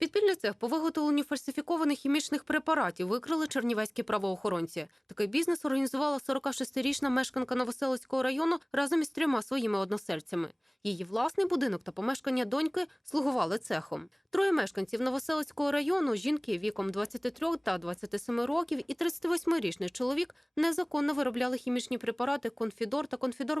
Підпільний цех по виготовленню фальсифікованих хімічних препаратів викрили чернівецькі правоохоронці. Такий бізнес організувала 46-річна мешканка Новоселицького району разом із трьома своїми односельцями. Її власний будинок та помешкання доньки слугували цехом. Троє мешканців Новоселицького району, жінки віком 23 та 27 років і 38-річний чоловік незаконно виробляли хімічні препарати Конфідор та Конфідор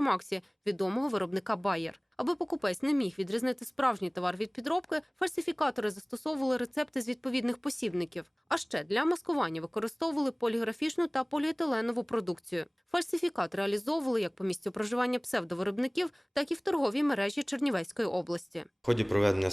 Максі відомого виробника Bayer. Аби покупець не міг відрізнити справжній товар від підробки, фальсифікатори застосовували рецепти з відповідних посібників. А ще для маскування використовували поліграфічну та поліетиленову продукцію. Фальсифікат реалізовували як по місцю проживання псевдовиробників, так і в торговій мережі Чернівецької області. В ході проведення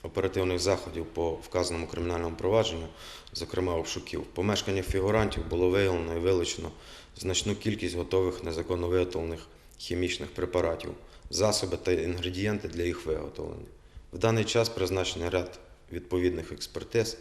слідчо-оперативних заходів по вказаному кримінальному провадженню, зокрема обшуків, в помешканнях фігурантів було виявлено і вилучено значну кількість готових незаконно виготовлених хімічних препаратів, засоби та інгредієнти для їх виготовлення. В даний час призначений ряд відповідних експертиз,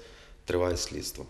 триває слідство.